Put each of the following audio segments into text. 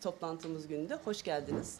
toplantımız gününde. Hoş geldiniz.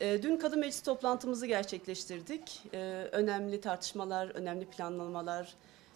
Ee, Dün Kadın Meclis toplantımızı gerçekleştirdik. Ee, Önemli tartışmalar, önemli planlamalar,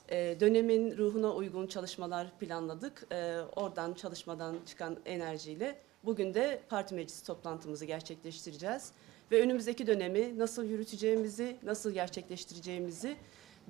e, dönemin ruhuna uygun çalışmalar planladık. Ee, Oradan çalışmadan çıkan enerjiyle bugün de parti meclisi toplantımızı gerçekleştireceğiz. Ve önümüzdeki dönemi nasıl yürüteceğimizi, nasıl gerçekleştireceğimizi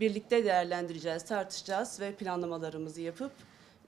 birlikte değerlendireceğiz, tartışacağız ve planlamalarımızı yapıp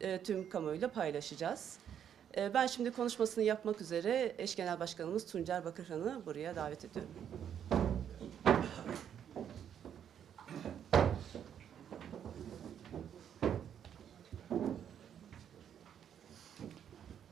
e, tüm kamuoyuyla paylaşacağız. Ee, Ben şimdi konuşmasını yapmak üzere eş genel başkanımız Tuncer Bakırhan'ı buraya davet ediyorum.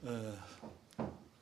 Ee,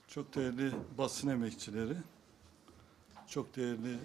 Çok değerli basın emekçileri, çok değerli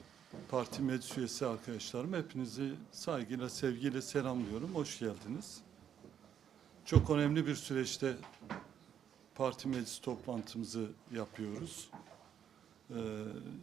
parti meclis üyesi arkadaşlarım, hepinizi saygıyla, sevgiyle selamlıyorum. Hoş geldiniz. Çok önemli bir süreçte parti meclis toplantımızı yapıyoruz. Ee,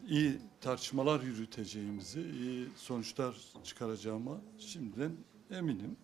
iyi tartışmalar yürüteceğimizi, iyi sonuçlar çıkaracağıma şimdiden eminim.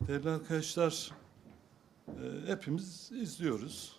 Değerli arkadaşlar, e, hepimiz izliyoruz.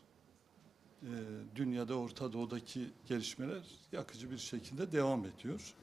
E, dünyada, Orta Doğu'daki gelişmeler yakıcı bir şekilde devam ediyor.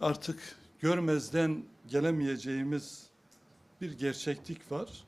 Artık görmezden gelemeyeceğimiz bir gerçeklik var.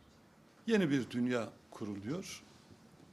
Yeni bir dünya kuruluyor.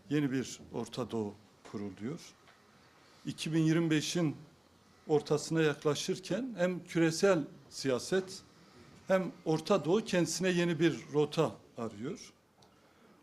Yeni bir Orta Doğu kuruluyor. 2025'in ortasına yaklaşırken hem küresel siyaset hem Orta Doğu kendisine yeni bir rota arıyor.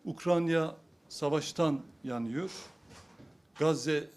Ukrayna savaştan yanıyor. Gazze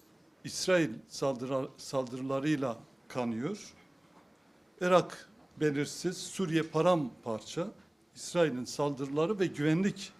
İsrail saldırı, saldırılarıyla kanıyor. Irak belirsiz, Suriye paramparça. İsrail'in saldırıları ve güvenlik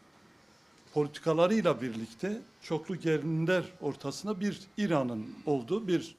politikalarıyla birlikte çoklu gerilimler ortasında bir İran'ın olduğu bir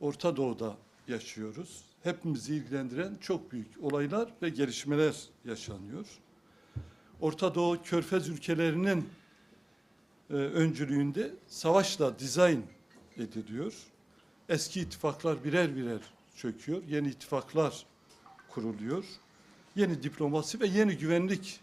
Orta Doğu'da yaşıyoruz. Hepimizi ilgilendiren çok büyük olaylar ve gelişmeler yaşanıyor. Orta Doğu Körfez ülkelerinin e, öncülüğünde savaşla dizayn ediliyor. Eski ittifaklar birer birer çöküyor. Yeni ittifaklar kuruluyor. Yeni diplomasi ve yeni güvenlik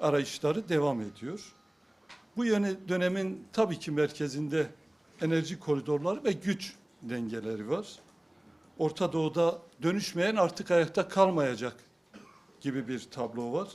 arayışları devam ediyor. Bu yeni dönemin tabii ki merkezinde enerji koridorları ve güç dengeleri var. Orta Doğu'da dönüşmeyen artık ayakta kalmayacak gibi bir tablo var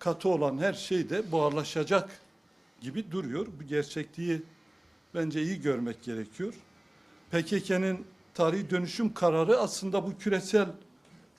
katı olan her şey de buharlaşacak gibi duruyor. Bu gerçekliği bence iyi görmek gerekiyor. PKK'nın tarihi dönüşüm kararı aslında bu küresel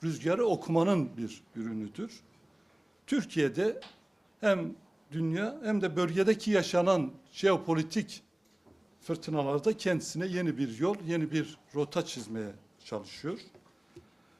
rüzgarı okumanın bir ürünüdür. Türkiye'de hem dünya hem de bölgedeki yaşanan jeopolitik fırtınalarda kendisine yeni bir yol, yeni bir rota çizmeye çalışıyor.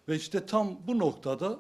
Ve işte tam bu noktada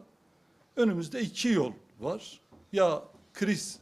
önümüzde iki yol var. Ya kriz,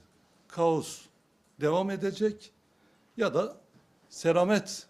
kaos devam edecek ya da selamet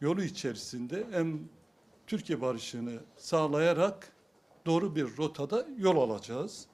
yolu içerisinde hem Türkiye barışını sağlayarak doğru bir rotada yol alacağız.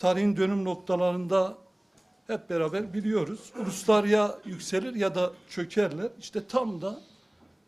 Tarihin dönüm noktalarında hep beraber biliyoruz. Uluslar ya yükselir ya da çökerler. İşte tam da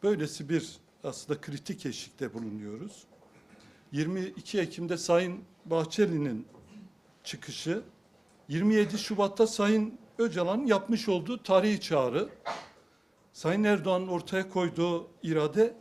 böylesi bir aslında kritik eşikte bulunuyoruz. 22 Ekim'de Sayın Bahçeli'nin çıkışı 27 Şubat'ta Sayın Öcalan'ın yapmış olduğu tarihi çağrı, Sayın Erdoğan'ın ortaya koyduğu irade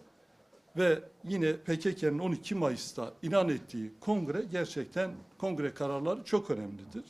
ve yine PKK'nın 12 Mayıs'ta ilan ettiği kongre gerçekten kongre kararları çok önemlidir.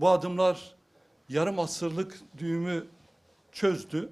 Bu adımlar yarım asırlık düğümü çözdü.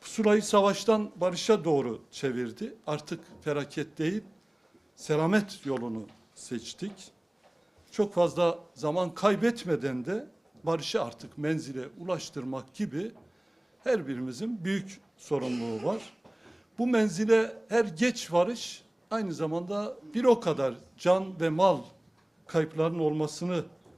Pusulayı savaştan barışa doğru çevirdi. Artık felaket değil, selamet yolunu seçtik çok fazla zaman kaybetmeden de barışı artık menzile ulaştırmak gibi her birimizin büyük sorumluluğu var. Bu menzile her geç varış aynı zamanda bir o kadar can ve mal kayıplarının olmasını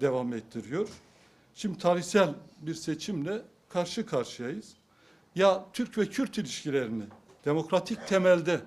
devam ettiriyor. Şimdi tarihsel bir seçimle karşı karşıyayız. Ya Türk ve Kürt ilişkilerini demokratik temelde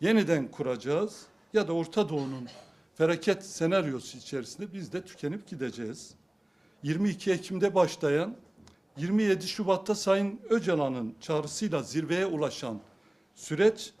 yeniden kuracağız ya da Orta Doğu'nun felaket senaryosu içerisinde biz de tükenip gideceğiz. 22 Ekim'de başlayan 27 Şubat'ta Sayın Öcalan'ın çağrısıyla zirveye ulaşan süreç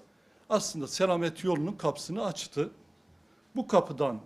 aslında selamet yolunun kapısını açtı. Bu kapıdan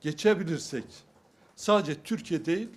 geçebilirsek sadece Türkiye değil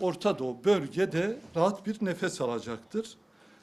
Orta Doğu bölgede rahat bir nefes alacaktır.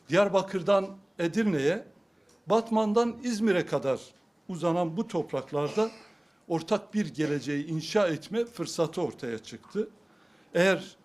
Diyarbakır'dan Edirne'ye, Batman'dan İzmir'e kadar uzanan bu topraklarda ortak bir geleceği inşa etme fırsatı ortaya çıktı. Eğer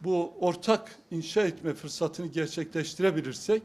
bu ortak inşa etme fırsatını gerçekleştirebilirsek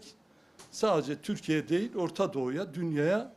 sadece Türkiye değil Orta Doğu'ya, dünyaya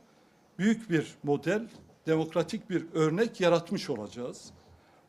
büyük bir model, demokratik bir örnek yaratmış olacağız.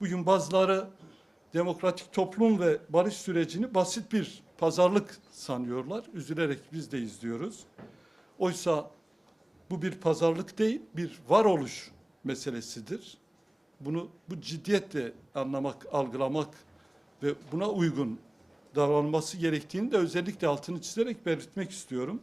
Bugün bazıları demokratik toplum ve barış sürecini basit bir pazarlık sanıyorlar. Üzülerek biz de izliyoruz. Oysa bu bir pazarlık değil, bir varoluş meselesidir. Bunu bu ciddiyetle anlamak, algılamak ve buna uygun davranılması gerektiğini de özellikle altını çizerek belirtmek istiyorum.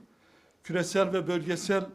Küresel ve bölgesel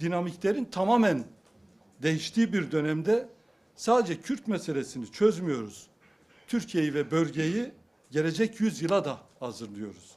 dinamiklerin tamamen değiştiği bir dönemde sadece Kürt meselesini çözmüyoruz. Türkiye'yi ve bölgeyi gelecek yüzyıla da hazırlıyoruz.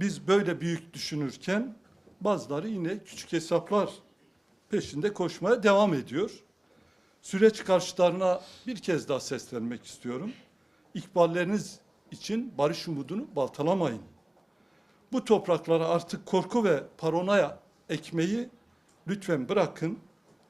Biz böyle büyük düşünürken bazıları yine küçük hesaplar peşinde koşmaya devam ediyor. Süreç karşılarına bir kez daha seslenmek istiyorum. İkballeriniz için barış umudunu baltalamayın. Bu topraklara artık korku ve paranoya ekmeği lütfen bırakın.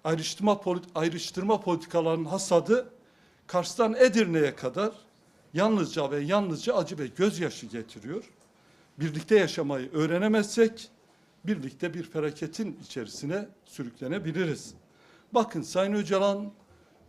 Ayrıştırma, polit- ayrıştırma politikalarının hasadı Kars'tan Edirne'ye kadar yalnızca ve yalnızca acı ve gözyaşı getiriyor. Birlikte yaşamayı öğrenemezsek birlikte bir felaketin içerisine sürüklenebiliriz. Bakın Sayın Öcalan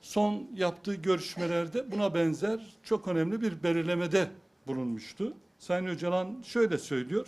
son yaptığı görüşmelerde buna benzer çok önemli bir belirlemede bulunmuştu. Sayın Öcalan şöyle söylüyor,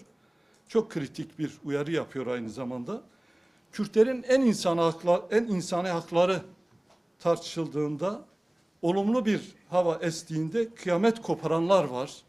çok kritik bir uyarı yapıyor aynı zamanda. Kürtlerin en insani haklar, en insani hakları tartışıldığında olumlu bir hava estiğinde kıyamet koparanlar var.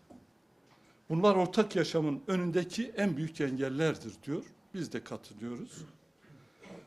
Bunlar ortak yaşamın önündeki en büyük engellerdir diyor. Biz de katılıyoruz.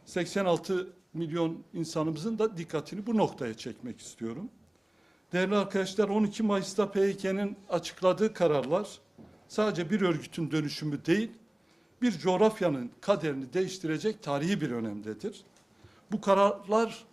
86 milyon insanımızın da dikkatini bu noktaya çekmek istiyorum. Değerli arkadaşlar 12 Mayıs'ta PYK'nin açıkladığı kararlar sadece bir örgütün dönüşümü değil, bir coğrafyanın kaderini değiştirecek tarihi bir önemdedir. Bu kararlar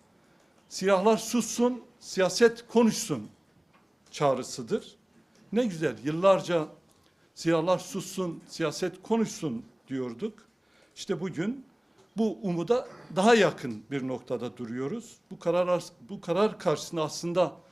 silahlar sussun, siyaset konuşsun çağrısıdır. Ne güzel yıllarca silahlar sussun, siyaset konuşsun diyorduk. İşte bugün bu umuda daha yakın bir noktada duruyoruz. Bu karar bu karar karşısında aslında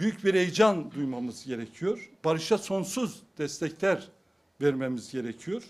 büyük bir heyecan duymamız gerekiyor. Barışa sonsuz destekler vermemiz gerekiyor.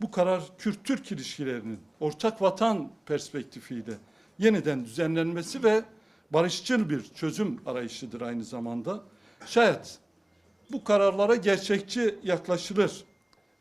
Bu karar Kürt-Türk ilişkilerinin ortak vatan perspektifiyle yeniden düzenlenmesi ve barışçıl bir çözüm arayışıdır aynı zamanda. Şayet bu kararlara gerçekçi yaklaşılır,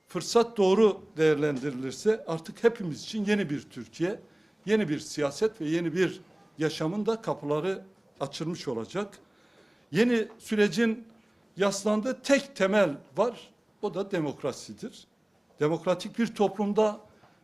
fırsat doğru değerlendirilirse artık hepimiz için yeni bir Türkiye, yeni bir siyaset ve yeni bir yaşamın da kapıları açılmış olacak. Yeni sürecin yaslandığı tek temel var, o da demokrasidir. Demokratik bir toplumda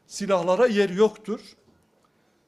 silahlara yer yoktur.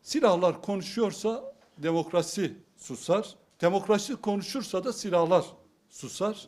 Silahlar konuşuyorsa demokrasi susar. Demokrasi konuşursa da silahlar susar.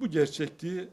Bu gerçekliği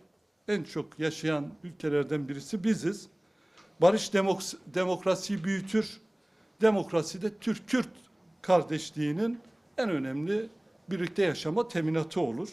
en çok yaşayan ülkelerden birisi biziz. Barış demok demokrasiyi büyütür. Demokrasi de Türk-Kürt kardeşliğinin en önemli birlikte yaşama teminatı olur.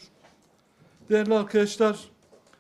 Değerli arkadaşlar,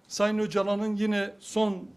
Sayın Öcalan'ın yine son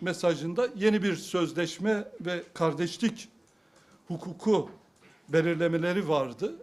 mesajında yeni bir sözleşme ve kardeşlik hukuku belirlemeleri vardı.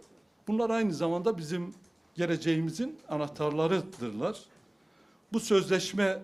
Bunlar aynı zamanda bizim geleceğimizin anahtarlarıdırlar. Bu sözleşme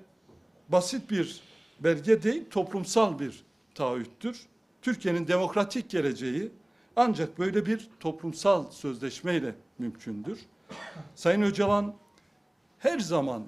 basit bir belge değil, toplumsal bir taahhüttür. Türkiye'nin demokratik geleceği ancak böyle bir toplumsal sözleşmeyle mümkündür. Sayın Öcalan her zaman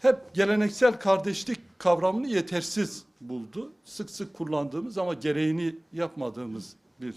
hep geleneksel kardeşlik kavramını yetersiz buldu. Sık sık kullandığımız ama gereğini yapmadığımız bir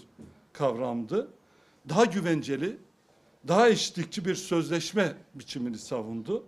kavramdı. Daha güvenceli, daha eşitlikçi bir sözleşme biçimini savundu.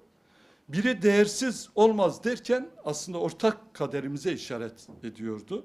Biri değersiz olmaz derken aslında ortak kaderimize işaret ediyordu.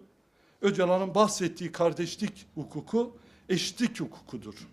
Öcalan'ın bahsettiği kardeşlik hukuku eşitlik hukukudur.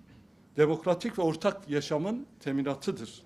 Demokratik ve ortak yaşamın teminatıdır.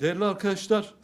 Değerli arkadaşlar,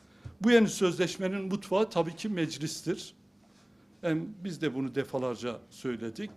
bu yeni sözleşmenin mutfağı tabii ki meclistir. Hem biz de bunu defalarca söyledik.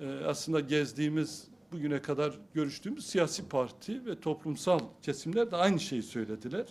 Ee, aslında gezdiğimiz, bugüne kadar görüştüğümüz siyasi parti ve toplumsal kesimler de aynı şeyi söylediler.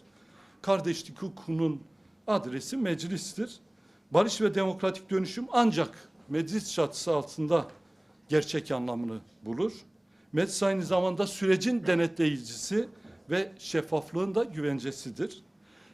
kardeşlik hukukunun adresi meclistir. Barış ve demokratik dönüşüm ancak meclis çatısı altında gerçek anlamını bulur. Meclis aynı zamanda sürecin denetleyicisi ve şeffaflığın da güvencesidir.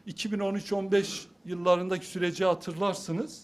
2013-15 yıllarındaki süreci hatırlarsınız.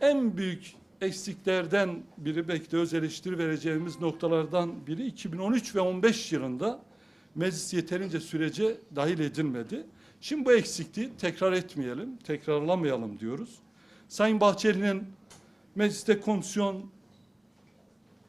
En büyük eksiklerden biri belki de öz eleştiri vereceğimiz noktalardan biri 2013 ve 15 yılında meclis yeterince sürece dahil edilmedi. Şimdi bu eksikliği tekrar etmeyelim, tekrarlamayalım diyoruz. Sayın Bahçeli'nin mecliste komisyon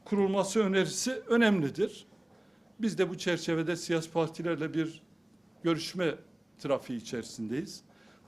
kurulması önerisi önemlidir. Biz de bu çerçevede siyasi partilerle bir görüşme trafiği içerisindeyiz.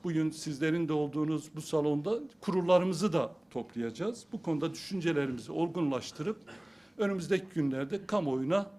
Bugün sizlerin de olduğunuz bu salonda kurullarımızı da toplayacağız. Bu konuda düşüncelerimizi olgunlaştırıp önümüzdeki günlerde kamuoyuna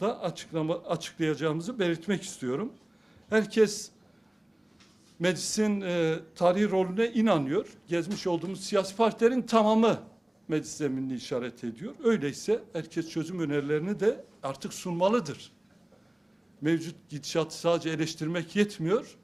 da açıklama açıklayacağımızı belirtmek istiyorum. Herkes meclisin e, tarihi rolüne inanıyor. Gezmiş olduğumuz siyasi partilerin tamamı meclis zeminini işaret ediyor. Öyleyse herkes çözüm önerilerini de artık sunmalıdır. Mevcut gidişatı sadece eleştirmek yetmiyor.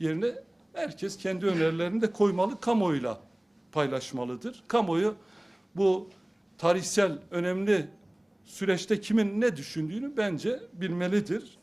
Yerine herkes kendi önerilerini de koymalı, kamuoyuyla paylaşmalıdır. Kamuoyu bu tarihsel önemli süreçte kimin ne düşündüğünü bence bilmelidir.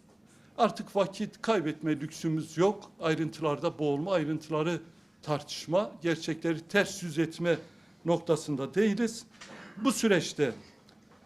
Artık vakit kaybetme lüksümüz yok. Ayrıntılarda boğulma, ayrıntıları tartışma, gerçekleri ters yüz etme noktasında değiliz. Bu süreçte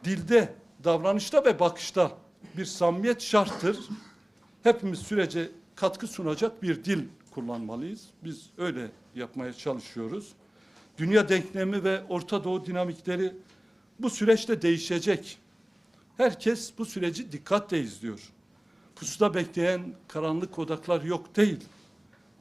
dilde, davranışta ve bakışta bir samimiyet şarttır. Hepimiz sürece katkı sunacak bir dil kullanmalıyız. Biz öyle yapmaya çalışıyoruz. Dünya denklemi ve Orta Doğu dinamikleri bu süreçte değişecek. Herkes bu süreci dikkatle izliyor. Pusuda bekleyen karanlık odaklar yok değil.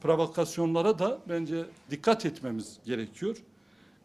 Provokasyonlara da bence dikkat etmemiz gerekiyor.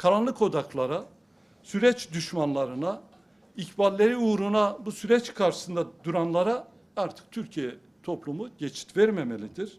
Karanlık odaklara, süreç düşmanlarına, ikballeri uğruna bu süreç karşısında duranlara artık Türkiye toplumu geçit vermemelidir.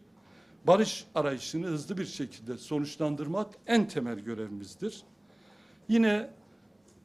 Barış arayışını hızlı bir şekilde sonuçlandırmak en temel görevimizdir. Yine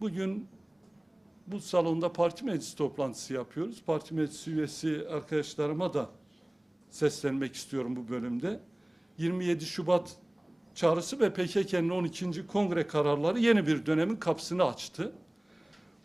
bugün bu salonda parti meclisi toplantısı yapıyoruz. Parti meclisi üyesi arkadaşlarıma da seslenmek istiyorum bu bölümde. 27 Şubat çağrısı ve PKK'nın 12. kongre kararları yeni bir dönemin kapısını açtı.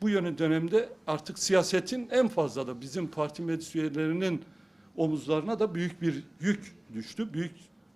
Bu yönü dönemde artık siyasetin en fazla da bizim parti meclis üyelerinin omuzlarına da büyük bir yük düştü. Büyük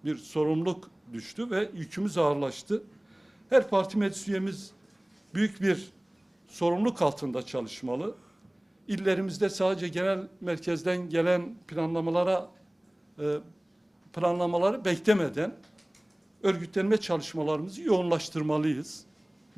bir sorumluluk düştü ve yükümüz ağırlaştı. Her parti meclis üyemiz büyük bir sorumluluk altında çalışmalı. İllerimizde sadece genel merkezden gelen planlamalara e, planlamaları beklemeden örgütlenme çalışmalarımızı yoğunlaştırmalıyız.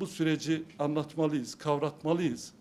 Bu süreci anlatmalıyız, kavratmalıyız.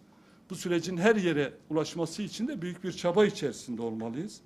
Bu sürecin her yere ulaşması için de büyük bir çaba içerisinde olmalıyız.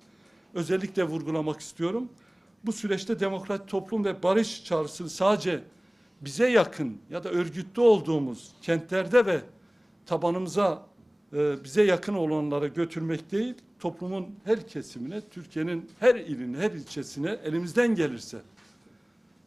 Özellikle vurgulamak istiyorum. Bu süreçte demokrat toplum ve barış çağrısını sadece bize yakın ya da örgütlü olduğumuz kentlerde ve tabanımıza e, bize yakın olanlara götürmek değil, toplumun her kesimine, Türkiye'nin her iline, her ilçesine elimizden gelirse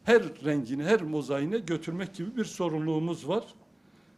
her rengini, her mozaiğine götürmek gibi bir sorumluluğumuz var.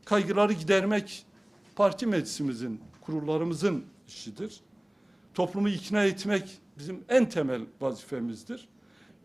Kaygıları gidermek parti meclisimizin, kurullarımızın işidir. Toplumu ikna etmek bizim en temel vazifemizdir.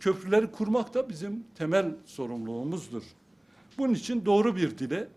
Köprüleri kurmak da bizim temel sorumluluğumuzdur. Bunun için doğru bir dile,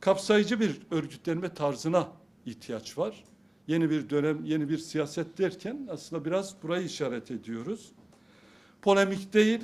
kapsayıcı bir örgütlenme tarzına ihtiyaç var. Yeni bir dönem, yeni bir siyaset derken aslında biraz burayı işaret ediyoruz. Polemik değil,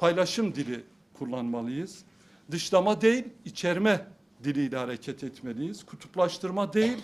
paylaşım dili kullanmalıyız. Dışlama değil, içerme diliyle hareket etmeliyiz. Kutuplaştırma değil,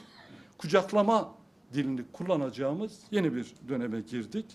kucaklama dilini kullanacağımız yeni bir döneme girdik.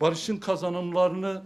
Barışın kazanımlarını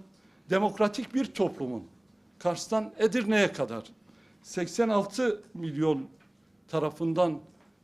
demokratik bir toplumun Kars'tan Edirne'ye kadar 86 milyon tarafından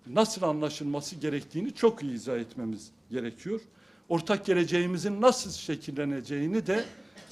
nasıl anlaşılması gerektiğini çok iyi izah etmemiz gerekiyor. Ortak geleceğimizin nasıl şekilleneceğini de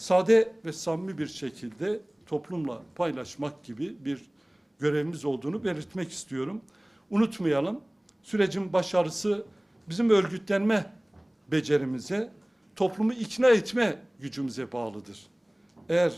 sade ve samimi bir şekilde toplumla paylaşmak gibi bir görevimiz olduğunu belirtmek istiyorum. Unutmayalım, sürecin başarısı bizim örgütlenme becerimize, toplumu ikna etme gücümüze bağlıdır. Eğer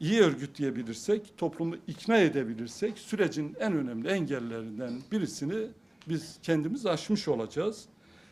iyi örgütleyebilirsek, toplumu ikna edebilirsek sürecin en önemli engellerinden birisini biz kendimiz aşmış olacağız.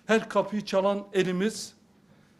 Her kapıyı çalan elimiz,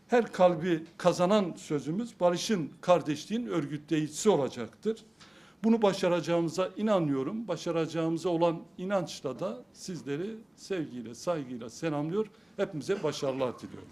her kalbi kazanan sözümüz barışın, kardeşliğin örgütleyicisi olacaktır. Bunu başaracağımıza inanıyorum. Başaracağımıza olan inançla da sizleri sevgiyle, saygıyla selamlıyor. Hepimize başarılar diliyorum.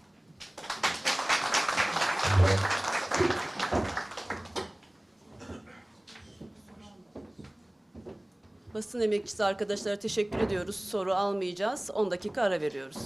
Basın emekçisi arkadaşlara teşekkür ediyoruz. Soru almayacağız. 10 dakika ara veriyoruz.